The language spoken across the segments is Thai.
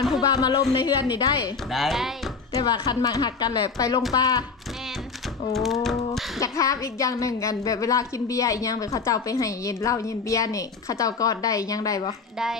คันผู้บ่าวมาลมในเฮือนนี่ได้ ได้ได้แต่ว่าคันมักหักกันแหละไปลงป่าแมนโอ้อยากถามอีกอย่างหนึ่งกัน แบบเวลากินเบียร์อีกอย่างแบบเขาเจ้าไปให้เย็นเหล้าเย็นเบียร์นี่เขาเจ้ากอดได้อีกอยังได้บ่ได้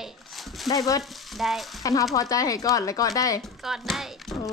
ได้เบิดได้คันเฮาพอใจให้กอดแล้วก็ได้กอดได้โอ้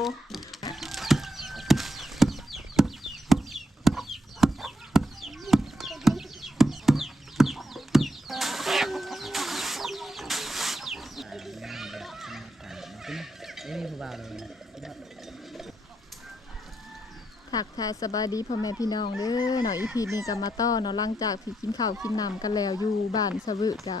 ทักทายสบายดีพ่อแม่พี่น้องเด้อหน่อยอีพีนี้ก็มาต้อเนาะหลังจากที่กินข้าวกินน้ำกันแล้วอยู่บ้านสะวึกะ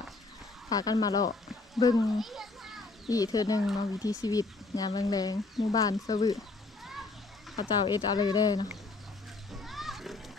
พากันมาเลาะเบิ่งอีกเธอหนึ่งเนาะวิถีชีวิตยามแรงๆหมู่บ้านสะวึเขาเจ้าเอ็ดอาเลยได้เนาะ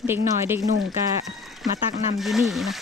เด็กหน่อยเด็กหนุ่งก็มาตักน้ำอยู่นี่นะ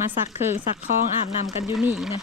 มาสักเคืองสักคลองอาบน้ำกันอยู่นี่นะ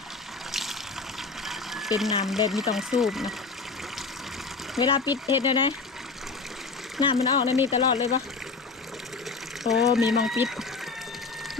เป็นน้ำแบบมีต้องสูบนะเวลาปิดเฮ็ดได้ไหมน้ำมันออกได้มีตลอดเลยปะโอ้มีมองปิด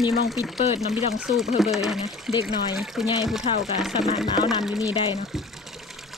มีมองปิดเปิดน้ำพี่ต้องสูบเพื่อเบยนะเด็กน้อยผู้ใหญ่ผู้เฒ่ากันสามารถมาเอาน้ำอยู่นี่ได้เนาะ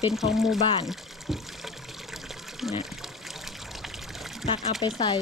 เป็นของหมู่บ้านนะตักเอาไปใส่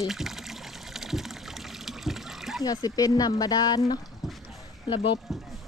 ก็สิเป็นน้ำบาดาลเนาะระบบ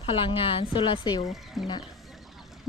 พลังงานโซลาร์เซลล์นี่นะ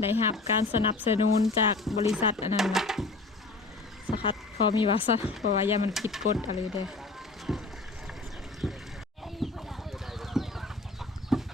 ได้รับการสนับสนุนจากบริษัทอันนั้นนะสคัดพอมีวาซะเพราะว่ายามันผิดกฎอะไรเลย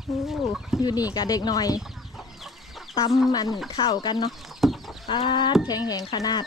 โอ้อยู่นี่กับเด็กหน่อยตำมันเข้ากันเนาะปาดแข็งแข็งขนาด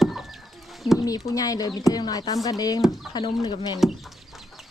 มีมีผู้ใหญ่เลยมีเด็กน้อยตำกันเองขนมหรือกับแมน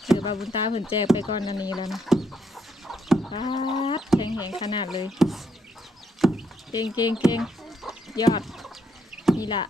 หรือบาบุญตาเพิ่นแจกไปก่อนกันนี้แล้วนะปาดแข็งแข็งขนาดเลย ก่งเก่งเก่งยอด นี่ละ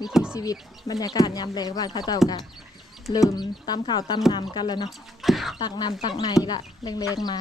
วิถีชีวิตบรรยากาศยามแรงบ้านพระเจ้ากะลืมตำข่าวตำน้ำกันแล้วเนาะตักน้ำตักในละแรงๆมา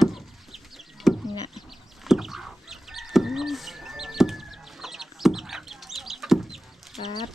นี่นะอืมครับ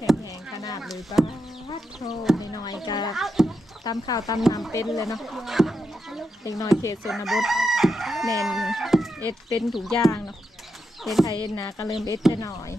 แข็งๆขนาดเลยป้าโทษน้อยๆกะ ตำข่าวตำน้ำเป็นเลยเนาะเด็กน้อยเขตชนบทแมนเอ็ดเป็นถูกอย่างเนาะเอ็ดไทยเอ็ดนาก็เริ่มเอ็ดแค่หน่อย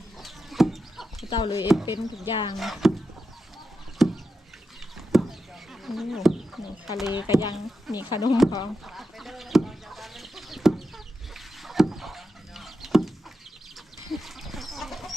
เจ้าเลยเอ็ดเป็นทุกอย่างเนาะโอ้นี่ทะเลก็ยังมีขนมของ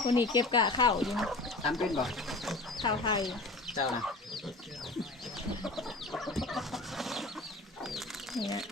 คนนี้เก็บกะข้าวอยู่นะตามเป็นบ่ข้าวไทยเจ้านะ นี่นะ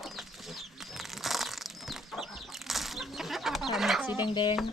ข้าหมึกสีแดงๆ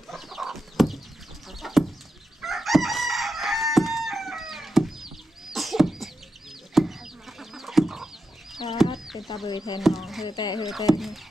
ครับเป็นตาเบยแทนน้องเฮอแต่เฮอแต่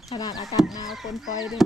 ขนาดอากาศหนาวคนปล่อยด้วย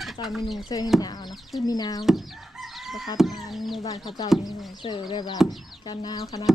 เขาเจ้ามีหนุ่งเสื้อให้หนาวเนาะคือมีนาวประคับงานหมู่บ้านเขาเจ้ามีหนุ่งเสื้อแบบ กันหนาวขนาด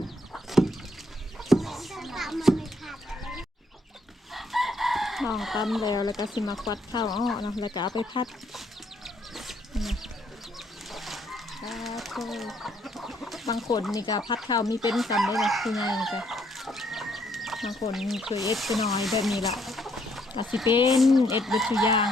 ลองตำแล้วแล้วก็สิมาควัดข้าวอ้อเนาะแล้วก็เอาไปพัดบโอ้บางคนนี่ก็พัดข้าวมีเป็นกันได้เลยคือไงนี่ก็บางคนเคยเอ็ดไปหน่อยแบบนี้ละก็สิเป็นเอ็ดเบ็ดทุกอย่าง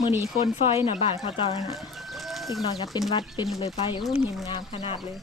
มือนี้ฝนฟอยนะบ้านเขาเจ้านะ อีกหน่อยก็เป็นวัดเป็นเลยไปโอ้เห็นงามขนาดเลย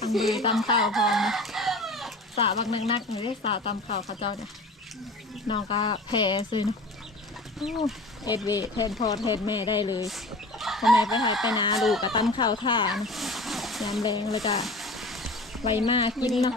ตังดีตำข้าพร้อมนะสาบักนักๆเลยสาตำข้าวเขาเจ้าเนี่ยน้องก็แพ้ซื้อเนาะโอ้เฮ็ดเวทแทนพ่อแทนแม่ได้เลยพ่อแม่ไปหายไปนาลูกก็ตำข้าวท่านะยามแรงเลยก็ไวมากกินเนาะ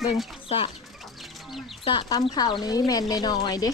เบิ่งสะ สะตำข่าวนี้แมนเลยหน่อยๆเด้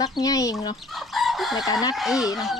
บักใหญ่เองเนาะแล้วก็นักอีเนาะ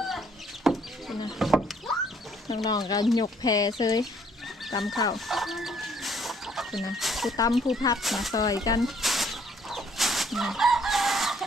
น้องๆก็หยกแพรเซยตำข่าวนะผู้ตำผู้พับมาซอยกัน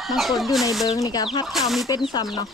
บางคนอยู่ในเบิงนี่ก็พัดข่าวมีเป็นซ้ำเนาะ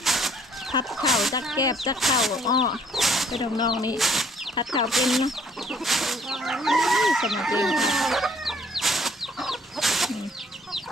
พัดข่าวจักแกบจักข่าวอ้อไปน้องๆนี่พัดข่าวเป็นเนาะสมัครเอง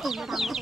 เองมาทำไม่ได้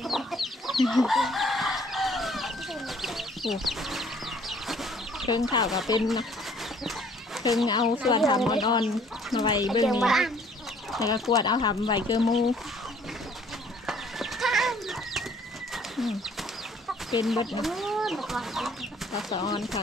โอ้เครื่องข่าวก็เป็นนะเครื่งเอาส่วนทำอ่อนๆมาไว้เบื้องนี้แล้วก็กวดเอาทำไว้เกลือมูเป็นบดนะนู่นบอกว่าสะออนค่ะ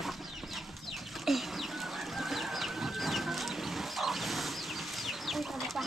ไม่ทำใจ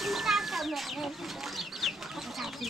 ที่ตามกับแม่เลย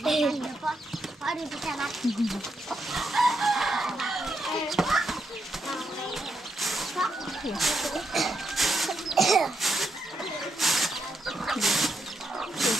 เออเพราะเพราะดู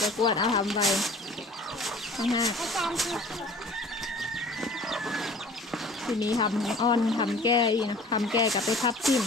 จะกวดเอาทำไว้ข้างหน้าทีนี้ทำอ่อนทำแก้อีนะทำแก้กับไปทับทิม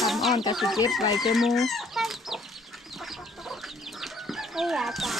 ทำอ่อนกับสิเก็บไว้เกมูไม่อยากจะ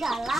เดี๋ยวละ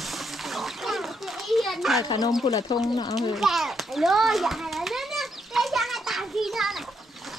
เฮียนใส่ขนมพุละทงเนาะเอาเถอะแก่โลอย่าให้แล้วเนี่ยเนี่ยอย่าให้ตามพี่เท่าไหร่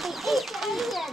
อีกอีกอีกเฮียน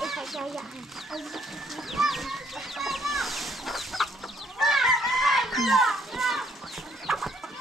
อีกใครจะอยากให้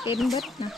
เป็นเบิดนะ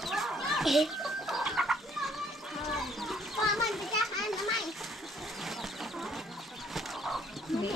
พอมันจะจะให้ทำไม นี่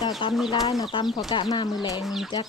ก็จะตำมีร้านนะตำพอกะมามือแรงนี่จัก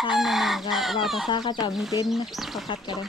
ข้ามมาก็วาภาษาเขาเจะมีเป็นนะเขาคัดกันเลย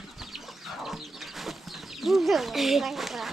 ไม่ไหว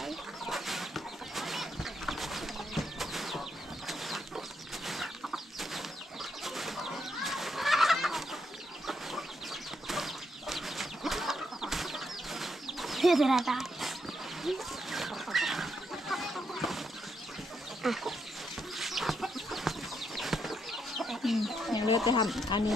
เพื่อจะได้ อืมยังเลือก จะทำอันนี้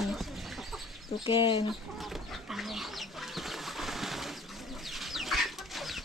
ตัวแกนะ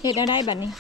เฮ็ดได้ได้แบบนี้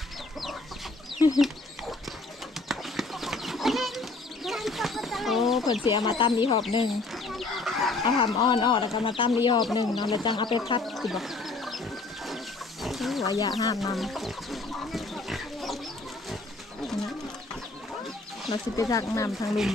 โอ้เพิ่นเสียมาตั้มอีหอบหนึ่งเอาทำอ้อนออกแล้วก็มาตั้มอีหอบหนึ่งเนาะแล้วจังเอาไปพัดคือบอกหัวอยาห้ามนำอันนี้เราสิไปจักน้ำทางลุม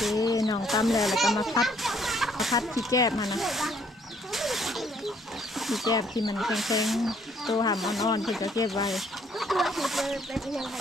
เด้น้องตั้มแล้วแล้วก็มาพัดมาพัดที่แก้บมานะที่แก้บที่มันแข็งๆตัวหำอ่อนๆที่จะเก็บไว้ตัวเป็นเป็นยังไง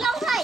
เราใส่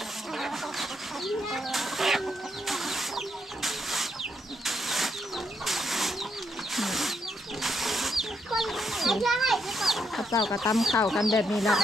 คนไม่ได้ไม่ก่อนข้าเจ้าก็ตำข้ากันแบบนี้ละ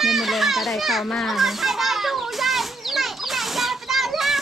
เมื่อมอแรงก็ได้เข้ามานะ ได้ดูได้ไหนไหนได้ไปได้แล้ว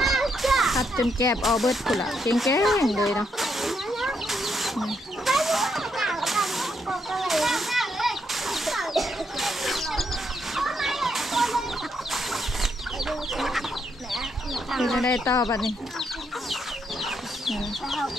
มา จนแกบออเบิดคุณละเก่งแก้งเลยเนาะคือจะได้ต่อบัดนี้เอืมโขก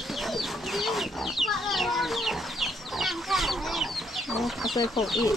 อ้เอาเคยโขกอีก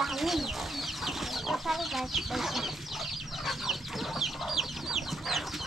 เ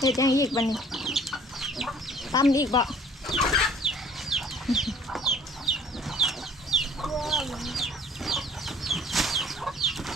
ฮ็ดยังอีกบัดนี้ตำอีกบ่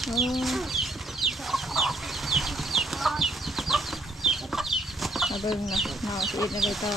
โอ้มาเบิ่งนะเนาะสิเอ็ดอะไรต่อ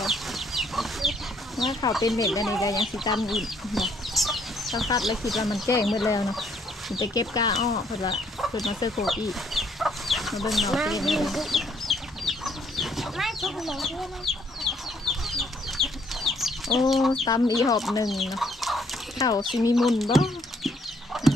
ว่าเขาเป็นเม็ดอันนี้ก็ยังสิตำอีกเนาะสักพักแล้วคิดว่ามันแจ้งหมดแล้วเนาะ สิไปเก็บก้าอ้อเพิ่นว่าเพิ่นมาเสื้อโคกอีกมาเบิ่งเนาะเป็นยังไงไม่ชุบหนูด้วยนะโอ้ตำอีหอบหนึ่งเนาะเข่าสิมีมุนบ่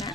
นะ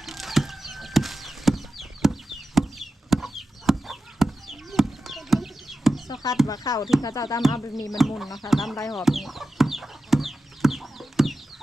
สคัดว่าเข่าที่เขาเจ้าตำเอาแบบนี้มันมุนเนาะค่ะตำไรหอบนี่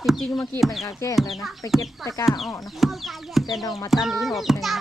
จริงๆเมื่อกี้มันก็แก้งแล้วนะ ไปเก็บไปก้าอ้อเนาะแต่ดองมาตำอีหอบหนึ่งนะ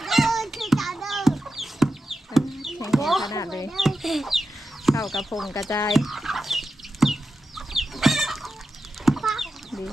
แข็งแรงขนาดเลยเข่ากระพงกระจายดี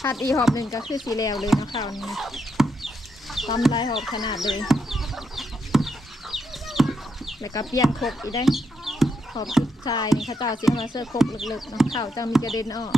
ผัดอีหอบหนึ่งก็คือสีแล้วเลยนะข้าวนี้ตำลายหอบขนาดเลย แล้วก็เปลี่ยนครกอีกได้ หอบสุดท้ายนี่ข้าเจ้าสิมาเสื้อครกลึกๆเนาะข้าเจ้ามีกระเด็นออก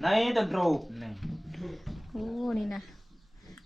ไหนตะโกรกนี่โอ้นี่นะ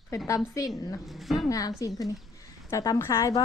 เพิ่นตำสิ้นเนาะงามงามสิ้นเพิ่นนี่จะตำคายบ่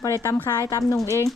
บ่ได้ตำคายตำหนุ่งเอง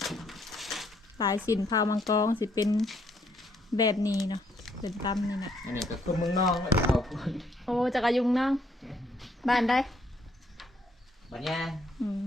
หลายสินพาวมังกรสิเป็นแบบนี้เนาะ เป็นตำนี่นะอันนี้ก็คนเมืองนอกเอาคนโอ้จักรยุงน้องบ้านได้บัญญาอืม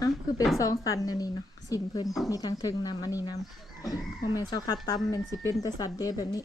อะคือเป็นซองสันอันนี้เนาะสินเพิ่นมีทางเทิงนำอันนี้นำโมเมนต์เซาคัดตำเป็นสิเป็นแต่สันเดแบบนี้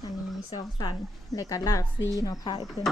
อันนี้มีซองสันแล้วก็ลากซีเนาะพายเพิ่น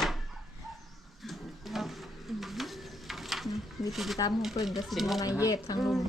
อืมวิธีตำของเพิ่นก็สิมาไว้เย็บทางลุม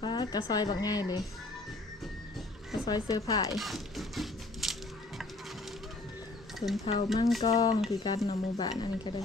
ป้ากระซอยบักง่ายเลยกระ ซอยเสื้อผ้าส่วนเผามั่งกล้องที่กันเนาะหมู่บ้านอันนี้ก็ได้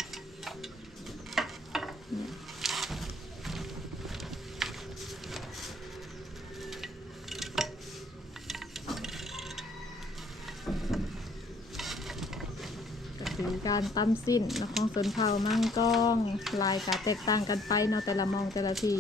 ก็คือการตั้มสิ้นนะของสนเผามั่งกล้อง ลายก็แตกต่างกันไปเนาะแต่ละมองแต่ละที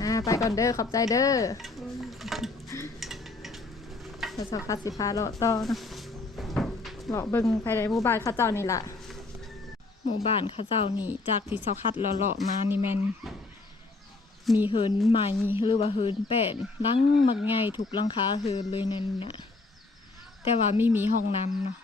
อ่าไปก่อนเด้อขอบใจเด้อ เราสคัดสิพาเลาะต่อเนาะเลาะเบิ่งภายในหมู่บ้านข้าเจ้านี่ละหมู่บ้านข้าเจ้านี่จากที่เสาคัดเลาะมานี่แมนมีเหินใหม่หรือว่าเหินแปดลังมักง่ายถูกลังคาเหินเลยนั่นน่ะแต่ว่าไม่มีห้องน้ำเนาะ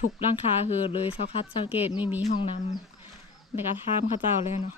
ทุกร่างคาคือเลยเสาคัดสังเกตไม่มีห้องน้ำในกระทามข้าเจ้าเลยเนาะ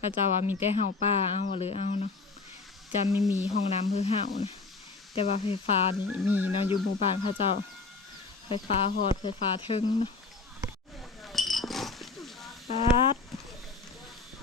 ข้าเจ้าว่ามีแต่เห่าป้าเอาหรือเอาเนาะจะไม่มีห้องน้ำเพื่อเห่านะ แต่ว่าไฟฟ้านี่มีเนาะอยู่หมู่บ้านเข้าเจ้า ไฟฟ้าหอดไฟฟ้าทิงนะปัด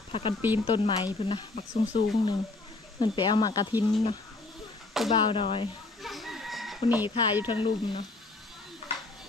พากันปีนต้นไม้พุ่นนะบักสูงๆหนึ่งมันไปเอาหมากกระทินเนาะไปบ่าวดอยคนนี้ถ่ายอยู่ทางลุมเนาะ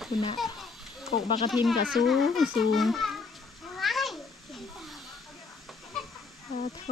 คุณนะกกบากกระทินกับสูงสูงโอ้โถ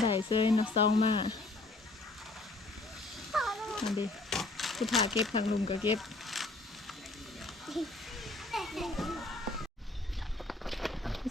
ได้เซยเนาะซองมาอันดีคือถ่าเก็บทางลุมก็เก็บ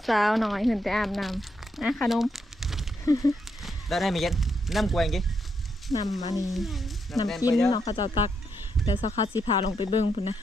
สาวหน่อยเห็นแต่อาบน้ำนะขนม ได้ได้ไหมยันน้ำกวางกี่นำอันนี้น้ำน้ำกินแดงไปแล้วเนาะเขาเจะตักแล้วสักคัดสิพาลงไปเบิ้งพุ่นนะ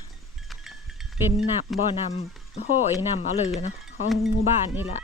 เป็นน้ำบ่อน้ำโห้ยน้ำเอาเลยเนาะ ของหมู่บ้านนี่แหละ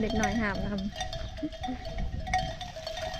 เด็กน้อยหามน้ำ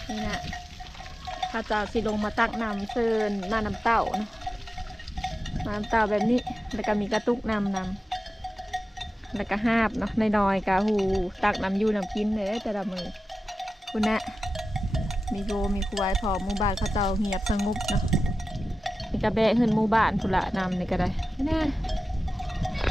นี่นะข้าเจ้าสิลงมาตักน้ำเซินมาน้ำเต่าเนาะมาน้ำเต่าแบบนี้ แล้วก็มีกระตุกน้ำน้ำแล้วก็หาบเนาะในน้อยๆกะหูตักน้ำอยูน้ำกินเลยแต่ละมือคุณนะมีโยมีครูไว้พอหมู่บ้านเขาเจ้าเงียบสงบเนาะมีกระแบะขึ้นหมู่บ้านพุนละนำนี่ก็ได้แน่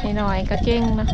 หน่อยๆก็เก่งนะ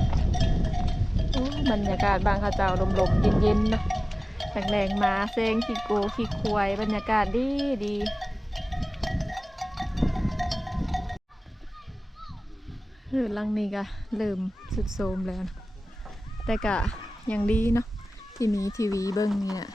โอ้บรรยากาศบานเขาเจ้าลมๆเย็นๆนะแรงๆมาเซงขี้โกขี้ควายบรรยากาศดีดีเรือลังนี้ก็เริ่มสุดโทมแล้วนะแต่กะยังดีเนาะที่มีทีวีเบิ้งเนี่น่ะ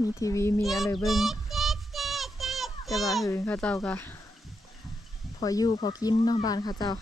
มีทีวีมีอะไรเบิ้งแต่ว่าหินข้าเจ้าก็พออยู่พอกินเนาะบ้านข้าเจ้า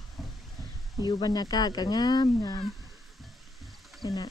อยู่บรรยากาศก็งามงามนี่นะ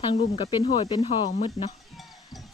ทางลุ่มก็เป็นโหยเป็นห้องมืดเนาะ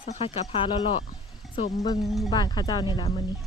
สักคัดกับพาเลาะๆสมเบิงบ้านข้าเจ้านี่แหละมื้อนี้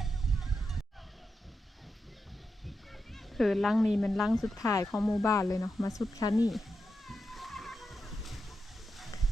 เหินลังนี้มันลังสุดท้ายของหมู่บ้านเลยเนาะมาสุดชั้นนี่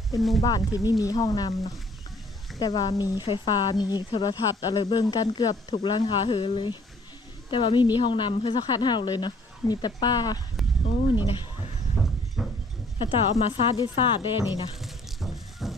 เป็นหมู่บ้านที่ไม่มีห้องน้ำเนาะแต่ว่ามีไฟฟ้ามีโทรทัศน์อะไรเบิ่งกันเกือบถูกร่างคาเหินเลย แต่ว่าไม่มีห้องน้ำเพื่อสักคัดให้เราเลยเนาะมีแต่ป้า โอ้นี่นะพระเจ้าเอามาซาดได้ซาดได้อันนี้นะ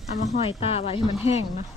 เอามาห้อยตาไว้ให้มันแห้งนะ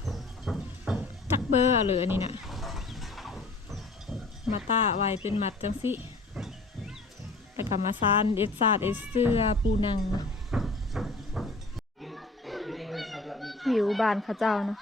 จักเบอร์เอาเลยอันนี้นะมาตาไว้เป็นมัดจังสิแต่ก็มาซานเอสซาดเอสเสื้อปูนังนะหิวบานข้าเจ้านะ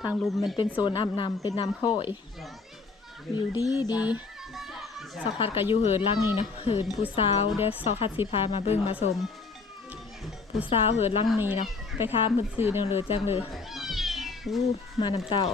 ทางลุมมันเป็นโซนอาบน้ำเป็นน้ำห้อยวิวดีดี สอคัดกับยูเหินล่างนี้เนาะเหินผู้สาวเดี๋ยวสอคัดสิพามาเบิ่งมาชมผู้สาวเหินล่างนี้เนาะไปทามเพื้นซื้อเนี่ยเลยจังเลยอู้มาน้ำเต้า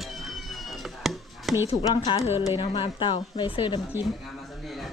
มีถูกร่างค้าเหินเลยเนาะมาน้ำเต้าไวเซอร์น้ำกินงานมาสักนี่แหละ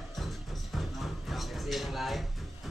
น้องน้องแท็กซี่ทั้งหลาย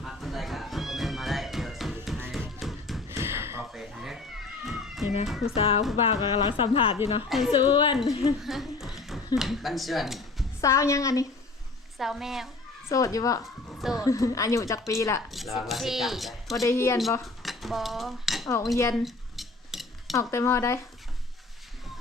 มักได้ก็คอมเมนต์มาได้เดี๋ยวสิให้กาแฟให้เด้อนี่นะผู้สาวผู้บ่าวกำลังสัมผัสอยู่เนาะให้ส่วนบันเชิญสาวยังอันนี้สาวแมวโสดอยู่บ่โสดอายุจักปีละรอราชการได้บ่ได้เฮียนบ่บอออกเฮียนออกแต่มอได้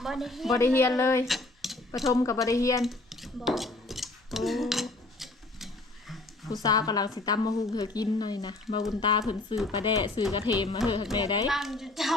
บอได้เฮียนบ่ได้เฮียนเลยประถมกับบ่ได้เฮียนบอโอ้ผู้สาวกำลังสิตำมะฮุงเธอกินหน่อยนะมาบุญตาเพิ่นซื้อปลาแดะซื้อกระเทมมาเถอะแม่ได้ตั้งจุดเจ้า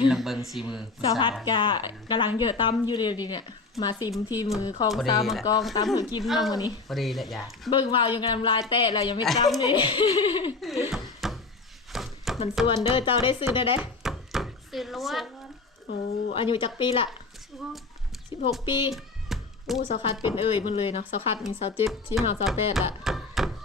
กินลำเบิงสีมือสาวพัดกะกำลังเยอะตำอยู่เดียวดีเนี่ย มาซิมที่มือของพอดีสาวแหละมังกรตำเพิ่นกินมามื้อนี้ พอดีเลยยาเบิ่งวาวยังกำลังลายแตะแล้วยังไม่จำเลย มันส่วนเด้อเจ้าได้ซื้อได้เด้สื่อล้วนโอ้อายุจักปีละสิบหกปีอู้สาวคัดเป็นเอ่ยหมันเลยเนาะสาวคัดมีสาวเจ็ดที่หาสาวแปดละ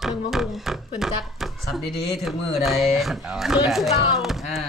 เพิ่งมาหุงเพิ่นจักสับดีๆถึงมือใดเพิ่นเบา อ่า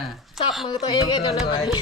จับมือตัวเองเองกันเลยวันนี้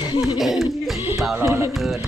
เบารอเหลือเกิน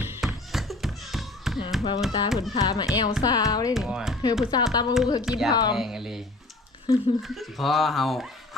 อะวาวตาเพิ่นพามาแอลสาวได้นี่โอ้ย เธอผู้สาวตามมาหุงเธอกินอยาพกร้อมแห้งอะไรเพราะเฮา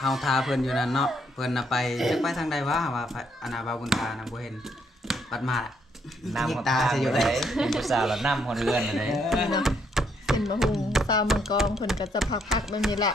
เฮาทาเพิ่นอยู่นั่นเนาะเพิ่นน่ะไปจักไปทางใดวะว่าไปอนาบาบุญตานะบ่เห็นบัดมาน้ำยิหงดตาตาจะจะออยู่ยู่ไหไหนนเป็นผู้สาวแล้วน้ำหดเรือนอะไรนี่เนาะเส้นมะหุงสาวมังกรเพิ่นก็จะพักๆแบบนี้แหละ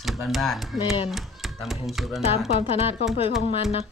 สูตรบ้านแมนๆตำพุงสูตรบ้านตามคๆวามถนัดของเพื่อนของมันนะ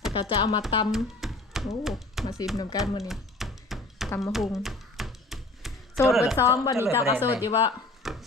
แล้วก็จะเอามาตำโอ้มาซีมน้ำกันมื้อนี้ ตำมะฮุงโสดเบิดซ้อมบ่นี้เจ้าก็โสดอยู่บ่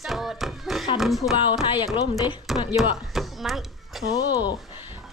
โสดคันผู้เบาไทยอยากล่มเด้มักอยู่บ่มักโอ้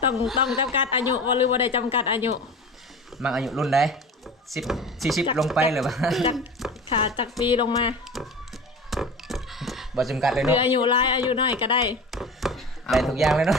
ต้องต้องจำกัดอายุบ่หรือว่าได้จำกัดอายุมักอายุรุ่นใดสิบสี่สิบลงไปเลยปะจากขาจากปีลงมาบ่จำกัดเลยหรือเนาะอายุหลายอายุน้อยก็ได้ได้ทุกอย่างเลยเนาะ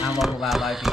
เอาบ่ผู้บ่าวร้อยปี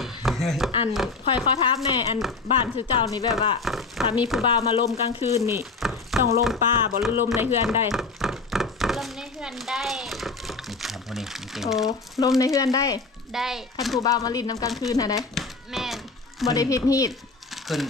อันคอยขอถามแม่อันบ้านชื่อเจ้านี่แบบว่าถ้ามีผู้บ่าวมาลมกลางคืนนี่ ต้องลมป่าบ่หรือลมในเฮือนได้ ลมในเฮือนได้นี่ทำพวกนี้จริงโอ้ลมในเฮือนได้ได้ท่านผู้บ่าวมาลินน้ำกลางคืนนะได้แม่นบ่ได้พิษฮีดๆขึ้น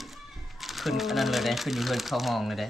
ขึ้นอันนั้นเลยได้ขึ้นอยู่เพื่อนเข้าห้องเลยได้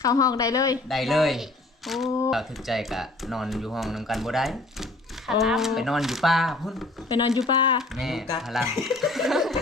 เข้าห้องได้เลย ได้เลย โอ้เราถึกใจกะนอนอยู่ห้องนำกันบ่ได้ ขลับไปนอนอยู่ป่าพุ่นไปนอนอยู่ป่าแม่พลัง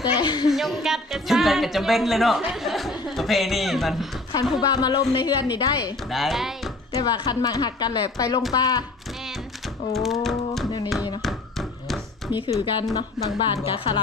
แต่ยุงกัดกระชุดซ่ากันก็จำเป็นเลยเนาะประเพณีมันคันผู้บ่าวมาลมในเฮือนนี่ได้ ได้ได้แต่ว่าคันมังหักกันแหละไปลงป่าแม่นโอ้เดี๋ยวนี้เนาะมีคือกันเนาะบางบ้านกะขะล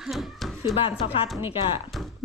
ำคือบ้านซอคัดนี่กะ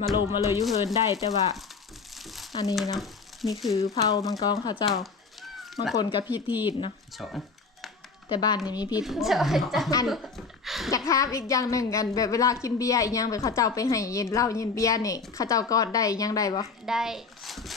มาลมมาเลยอยุเฮินได้แต่ว่า อันนี้เนาะนี่คือเผามังกรข้าเจ้าบางคนกับพิษทีดเนาะสอง แต่บ้านนี่มีพิษอันจากภาพอีกอย่างหนึ่งกันแบบเวลากินเบียร์อีกอย่างแบบเขาเจ้าไปให้เย็นเหล้าเย็นเบียร์นี่เขาเจ้ากอดได้อีกอยังได้บ่ได้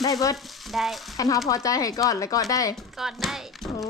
ได้เบิดได้คันเขาพอใจให้กอดแล้วกอดได้กอดได้โอ้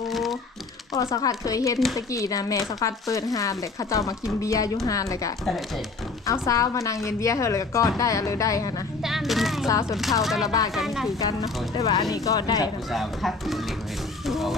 โอ้สักพัดเคยเห็นตะกี้นะแม่สักพัดเปิดฮานเลยเขาเจ้ามากินเบียร์อยู่ฮานเลยกะได้ใช่เอาสาวมานั่งเย็นเบียร์เธอเลยก็กอดได้อะไรได้ฮะนะจะอ่านเป็นได้สาวสนเทาแต่ละบ้านกันคือกันเนาะแต่ว่าอันนี้ก็ได้ผู้นะสาวครั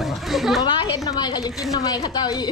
บเรียกเลยเอาไว้เพราะว่าเห็นทำไมเขาจะกินทำไมเขาเจ้าอีก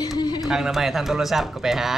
ทางทำไมทางโทรศัพท์ก็ไปหา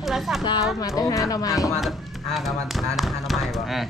โทรศัพท์เรามาแต่หาทำไมอ้างก็มาอ้างก็มาหาหาหน่อไม้บ่อะ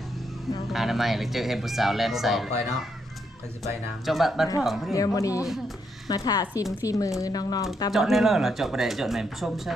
หาทำไมเลยเจอเห็นผู้สาวแล่นบ่ใส่บอกคอยเนาะคอยสิไปน้ำเจาะบัตรบัตรของพี่เดี๋ยวโมนีมาถ่าซิมฝีมือน้องๆตามเจาะในเลยเหรอเจาะประเดี๋ยวเจาะไหนผู้ชมใช่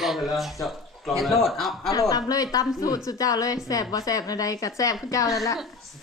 กล้องเลยเจาะกล้องเฮ็ดโลดเอาเอาโลดตามเลยตามสูตรสุดเจ้าเลยแสบบ่แสบอะไรกัดแสบคือเจ้าแล้วละ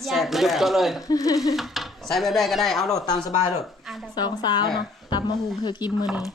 แซ่บเลยก็เลย ใส่แบบได้ก็ได้เอาโหลดตามสบายโหลด อ่านได้สองสาวเนาะตำมะฮุงเธอกินมือนี้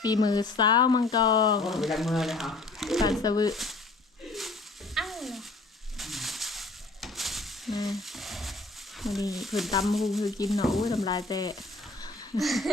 ฝีมือสาวมังกรไปทางมือเลยครับสันสวึอ้าวนะมือนี้เพิ่นตำมะฮุงเธอกินเนาะอุ้ยทำลายแต่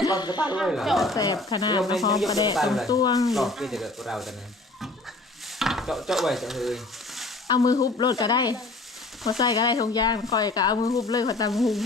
กล้องจะตั้งเลยเหรอแสบขนาดนะหอมกระแดะตรงต้วงอกล้ยู่องที่จะเกิดกับเราจะนั้นเจาะเจาะไว้จะเฮยเอามือฮุบโลดก็ได้ พอใส่ก็ได้ทงย่างคอยก็เอามือฮุบเลยขอตำมะฮุง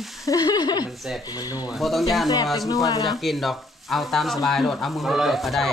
มันแซ่บมันนัวพอต้องย่านแซ่บว่าเป็นสมนัวควรบ่นะอยากกินดอก เอาตามสบายโลดเอามือโลดก็ได้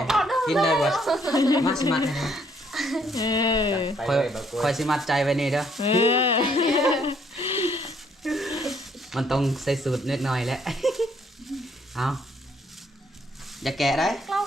กินได้เบิดมาสิมัดให้นะเออคอยคอยสิมัดใจไว้นี่เด้อเออมันต้องใส่สูตรนิดหน่อยแหละ เอาอย่าแกะได้เรา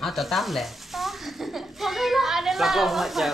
เอาจะตั้มแหละพอได้ละอันนั้นเราละก็มาจะ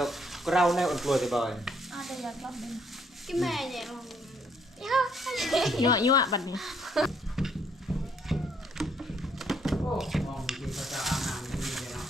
เราแนวอันกลัวแต่บ่อย อันเดียวรอบนึงที่แม่เนี่ยย่ายั่วยั่วบัดนี้โอ้มองดีเขาจะอาบน้ำนี่เลยเนาะ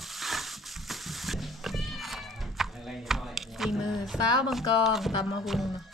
อะไรๆน้อยฝีมือสาวบางกองตำมะฮุงเนาะ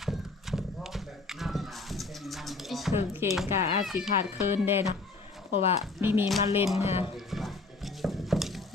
แบบน้ำหนาเป็นน้ำที่เครื่องเคยงกะอาจสิขาดเคินได้เนาะเพราะว่ามีมีมาเล่นฮะ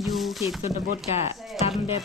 อยู่เขตชนบทกะตำแบบ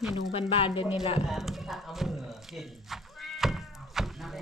เมนูบ้านๆแบบนี้ละ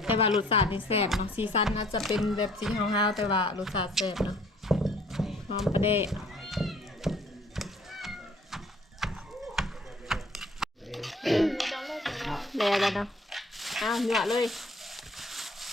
แต่ว่ารสชาตินี่แซ่บเนาะซีซันอาจจะเป็นแบบสีห้าวๆแต่ว่ารสชาติแซ่บเนาะหอมประเดะแล้วแล้วเนาะอ้าวหยวเลย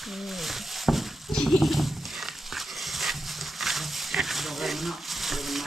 นี่ลงเลยเนาะลงม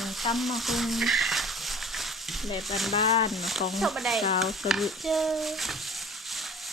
มตำมาคุง แบบบ้านๆเนาะของชาวสวุเจอ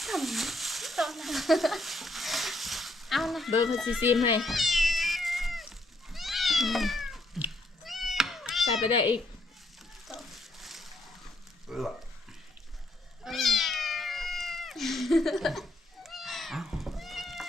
ทำตรงนั้นเอานะเบอร์พัชซีมให้อืมใส่ไปได้อีก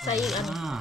ใส่อีกอันอ่า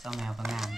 เศร้าแมวก็งาม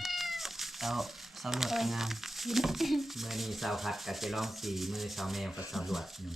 เศร้าเศร้าหลวดก็งาม เมื่อนี้สาวพัดกับจะลองสีมือสาวแมวกับสาวหลวดหนึ่ง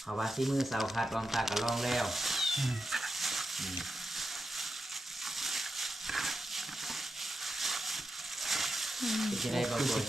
เขาว่าที่มือสาวพัดลองตากับลองแล้วเป็นจะได้บางคน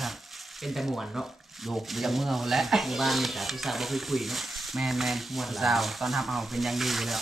เป็นแต่หมวนเนาะดูจะเมื่อคนแล้วหมู่บ้านนี่กับผู้สาวบ่เคยคุยเนาะแมนแมนมวนสาวตอนทับเอาเป็นอยังดีอยู่แล้ว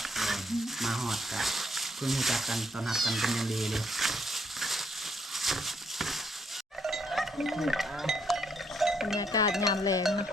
มาหอดกันเพิ่งรู้จักกันตอนหักกันเป็นอยังดีเลย บรรยากาศงามแรงเนาะ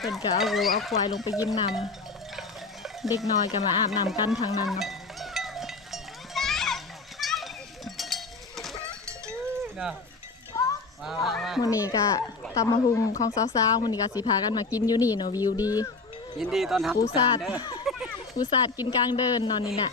เป็นกะเอาวัวเอาควายลงไปกินน้ำเด็กน้อยก็มาอาบน้ำกันทางนั้นเนาะมื้อนี้ก็ตำมะฮุงของสาวๆมื้อนี้ก็สิพากันมากินอยู่นี่เนาะวิวดี ยินดีตอนทับปูซาดปูซาดกินกลางเดินนอนนี่น่ะ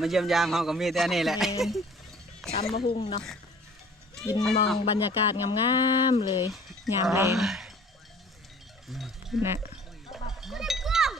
มาเยี่ยมยามเขาก็มีแต่นี่แหละแม่น ตำมะฮุงเนาะกินมองบรรยากาศงามๆเลยงามแรงนะ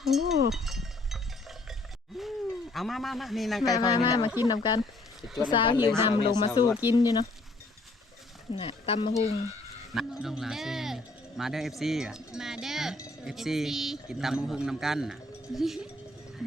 โอ้เอามามามานี่นางมาไก่คอมายนี่มาแหละมากินนำกันสาวหิวนำลงมาสู้กินอยู่เนาะน่ะตำมะฮุงน้องลาซื้อมาเด้อ FC อะมาเด้อ FC กินตำบังพุงนำกันน่ะ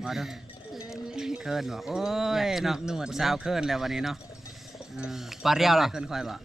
มาเด้อเคินบ่โอ้ยเนาะผู้สาวเคินแล้ววันนี้เนาะออ ปลาเรียวเหรอเคินค่อยบ่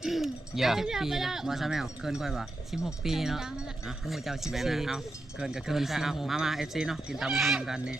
เยอะปีแล้วบ่ซะแมวเคินค่อยบ่สิบหกปีเนาะอะโอ้เจ้าสิบแม่นสี่นะเอาเคินกับเคินซะเอามามา FC เนาะกินตำบังพุงนำกันนี่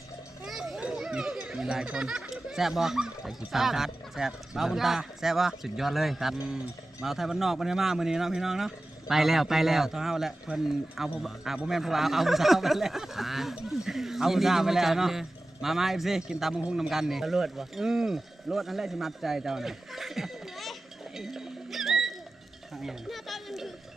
นี่มีหลายคนแซ่บบ่สาวคัดแซ่บเบาบุญตาแซ่บบ่สุดยอดเลยครับอืมมาไทยบ้านนอกบ้านนี้มามื้อนี้เนาะพี่น้องเนาะไปแล้วไปแล้วเท่าเฮาแล้วเพิ่นเอาผู้อ่าบ่แม่นผู้บ่าวเอาผู้สาวไปแล้วเอาผู้สาวไปแล้วเนาะมามา FC กินตำบังพุงนำกันนี่ตำรวจบ่อืมรถนั่นแหละสิมัดใจเจ้าน่ะ ทางนี้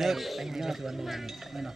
เลิกไปให้ไปชวนมึงไม่เนาะ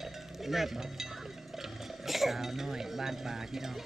เลิกบ่สาวน้อยบ้านป่าพี่น้อง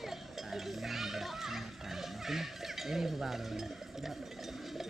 สาวงามแบบธรรมชาติเนาะพี่นะไม่มีผู้บ่าวเลย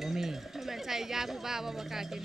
บ่มีเหมือนใช้ยาผู้บ้าว่าประกาศกิน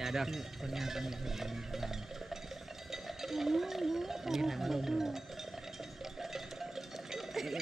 จ้าดอกคนงามก็มีเพื่อนบ่มีผู้บ่าวมีใครมาลงมือ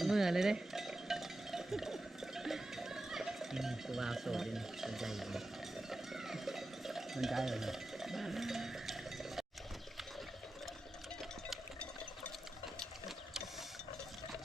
เมื่อเลยเด้ นี่ผู้บ่าวโสดนี่สนใจอยู่บ่สนใจเลยนะ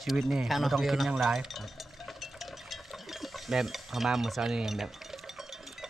ชีวิตนี่ไม่ต้องคิดอย่างไรแบบเขามาเมื่อเช้านี้แบบ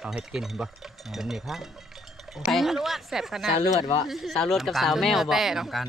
เอาเฮ็ดกินบ่แบบนี้ครับไปแสบขนาดสาวเลือดบ่สาวเลือดกับสาวแมวบ่แต่เนาะนำกัน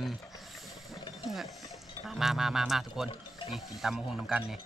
มามามามาทุกคนนี่กินตำมะฮุงนำกันนี่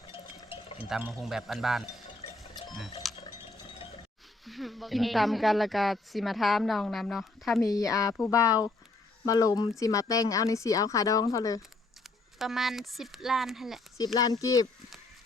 กินตำมะฮุงแบบบ้าน กินตามกันแล้วก็สิมาถามน้องนำเนาะถ้ามีอาผู้บ่าวมาลมสิมาแต่งเอาในสีเอาขาดองเท่าเลยประมาณสิบล้านหั่นแหละสิบล้านกีบ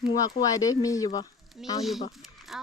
งัวควายเด้มีอยู่บ่มีเอาอยู่บ่เอา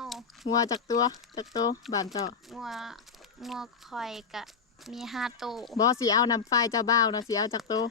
งัวจักตัวจักตัวบ้านเจ้างัวงัวคอยกะมีห้าโตวบ่สิเอานำไฟเจ้าบ่าวนะสิเอาจักตัว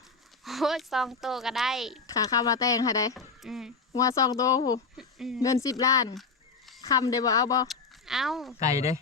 โอ้ยสองโตวก็ได้ขาข้าวมาแต่งให้ได้อืมงัวสองตัวผู้อืมเงิน10ล้าน คำได้บ่เอาบ่เอาไก่เด้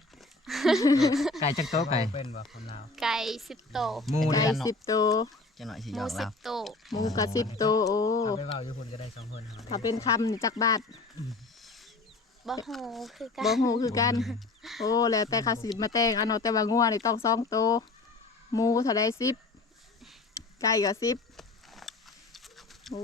ไก่จักโตะไก่เป็นว่าคนลาวไก่สิบโตวหมูไก่เด้อเนาะสิบตัวจังหน่อยสิหหยมูอกสิเราบโตวหมูก็สิบตัวโอ้เอาไปเว้าอยู่คนก็ได้สองคนถ้าเป็นคำนี่จักบาทบ่หูคือกันบ่ฮู้คือกัน โอ้แล้วแต่เขาสิมาแต่งอันเนาะแต่ว่างัวนี่ต้องสองตัวหมูเท่าใดสิบไก่ก็สิบโอ้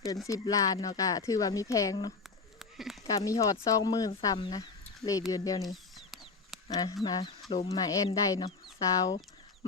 เกินสิบล้านเนาะก็ถือว่ามีแพงเนาะ ก็มีหอดสองหมื่นซ้ำนะเลยเดือนเดียวนี้มามาลมมาแอนได้เนาะสาว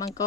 มังกร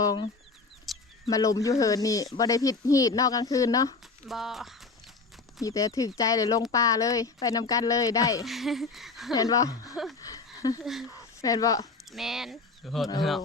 มาลมอยู่เหินนี่บ่ได้ผิดหีดนอกกลางคืนเนาะบ่มีแต่ถึกใจเลยลงป่าเลย ไปนำกันเลยได้เห็นบ่เห็นบ่แม่นโหดโอ้เนาะ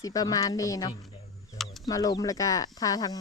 สิประมาณนี้เนาะมาลมแล้วก็พาทาง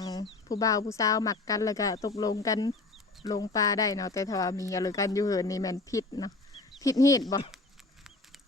ผู้บ่าวผู้สาวมักกันแล้วก็ตกลงกัน ลงป่าได้เนาะแต่ถ้าว่ามีอะไรกันอยู่เหินนี่แมันผิดเนาะผิดเหตุบ่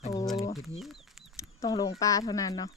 โอ้ต้องลงป่าเท่านั้นเนาะ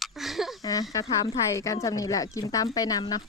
อะกระทำไทยกันจำนี้แหละกินตามไปนำเนาะ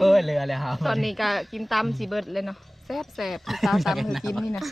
เอ้ยเรือเลยครับตอนนี้ก็กินตามสีเบิดเลยเนาะแซ่บแซ่บผู้สาวตามคือกินนี่นะ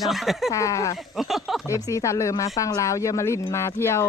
เนาะถ้าเอฟซีทาเลอมาฟังลาวเยอะมาลินมาเที่ยว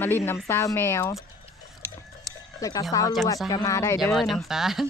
มาลินน้ำซาวแมว แล้วก็ซาวลวดก็มาได้เด้อเนาะ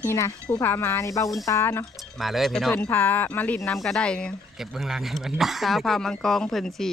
นี่นะผู้พามานี่บาวุนตาเนาะมาเลยแต่พี่น้องเพิ่นพามาลินนำก็ได้เนี่ยเก็บเบื้องหลังให้มันสาวพามังกรเพิ่นสิ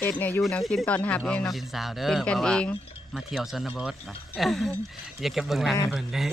เอ็ดเนี่ยอยู่แนวกินตอนหับนี่เนาะดินสาวเด้อเป็นกันเองมาเที่ยวชนบทอย่าเก็บเบื้องหลังให้เพิ่นเด้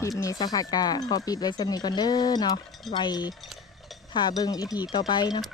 คลิปนี้สักพักกะขอปิดไว้สำนี้ก่อนเด้อเนาะไว้ถ้าเบิ่งอีพีต่อไปเนาะ